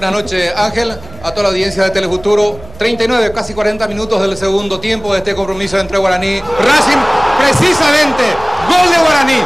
Buenas noches, Ángel, a toda la audiencia de Telefuturo. 39, casi 40 minutos del segundo tiempo de este compromiso entre Guaraní Racing. Precisamente, gol de Guaraní.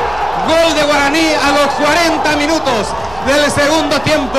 Gol de Guaraní a los 40 minutos del segundo tiempo.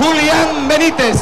Julián Benítez.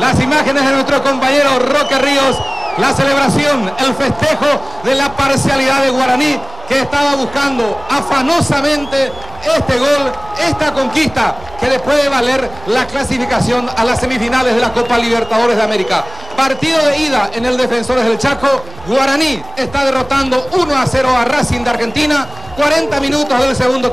Las imágenes de nuestro compañero Roque Ríos. La celebración, el festejo de la parcialidad de Guaraní que estaba buscando afanosamente este gol, esta conquista que le puede valer la clasificación a las semifinales de la Copa Libertadores de América. Partido de ida en el Defensores del Chaco. Guaraní está derrotando 1 a 0 a Racing de Argentina. 40 minutos del segundo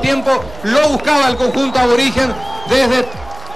tiempo. Lo buscaba el conjunto aborigen desde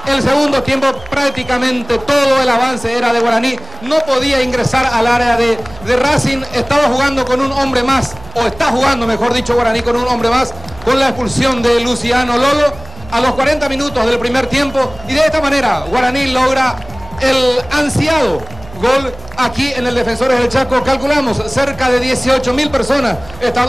el segundo tiempo prácticamente todo el avance era de Guaraní. No podía ingresar al área de, de, Racing. Estaba jugando con un hombre más, o está jugando, mejor dicho, Guaraní con un hombre más, con la expulsión de Luciano Lolo a los 40 minutos del primer tiempo. Y de esta manera Guaraní logra el ansiado gol aquí en el Defensores del Chaco. Calculamos, cerca de 18 mil personas están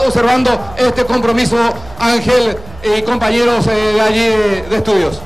observando este compromiso, Ángel y compañeros eh, de allí de, de estudios.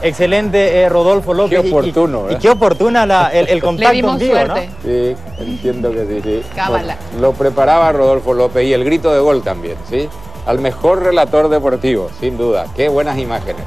Excelente, eh, Rodolfo López. Qué oportuno, y, y, ¿eh? y qué oportuna la, el, el, contacto Le dimos en vivo, suerte. Sí, entiendo que sí, sí. Cábala. Lo preparaba Rodolfo López y el grito de gol también, ¿sí? Al mejor relator deportivo, sin duda. Qué buenas imágenes.